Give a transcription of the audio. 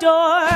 door.